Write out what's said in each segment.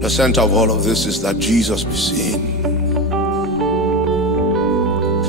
The center of all of this is that Jesus be seen.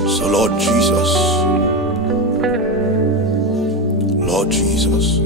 So, Lord Jesus, Lord Jesus,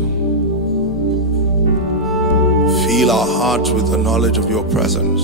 fill our hearts with the knowledge of your presence.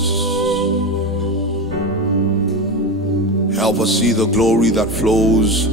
Help us see the glory that flows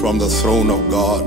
from the throne of God,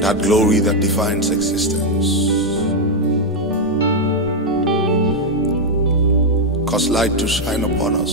that glory that defines existence. Cause light to shine upon us.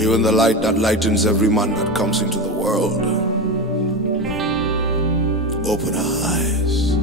Even the light that lightens every man that comes into the world. Open our eyes.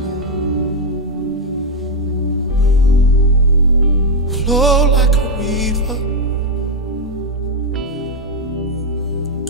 Flow like a river.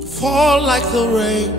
Fall like the rain.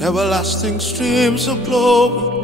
Everlasting streams of glory.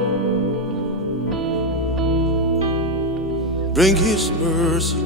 Bring his mercy.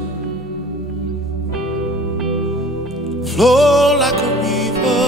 Flow like a river.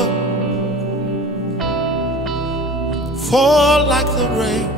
Fall like the rain.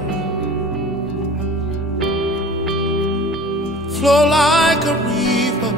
Flow like a river.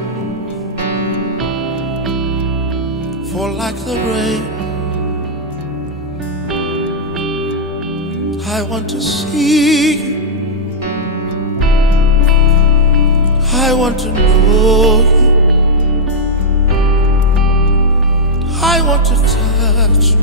Fall like the rain. I want to see you. I want to know you. I want to touch you.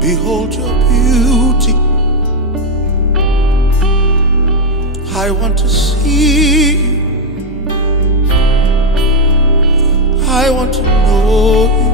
Behold your beauty. I want to see you. I want to know you.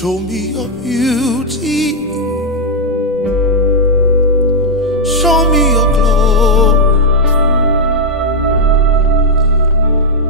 Show me your beauty. Show me your glory.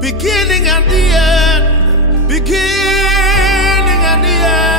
Beginning and the end. Beginning and the end.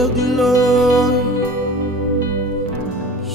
Your glory.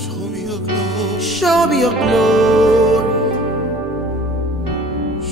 Show me your glory. Show me your glory.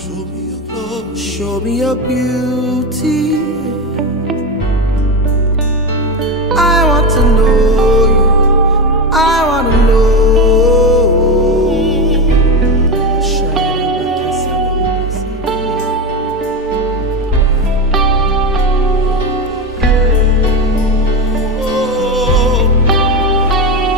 Show me your glory. Show me your beauty.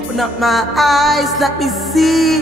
Open up my eyes, let me see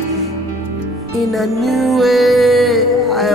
in a new way. I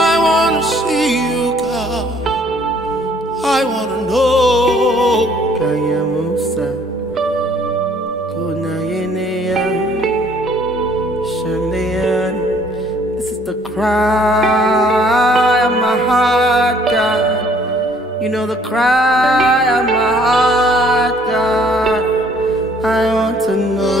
You know the cry of my heart, God. I want to know.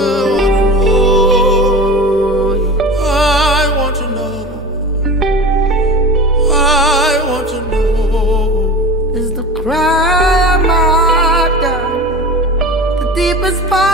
Cry of my heart, God. The deepest part.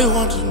I want to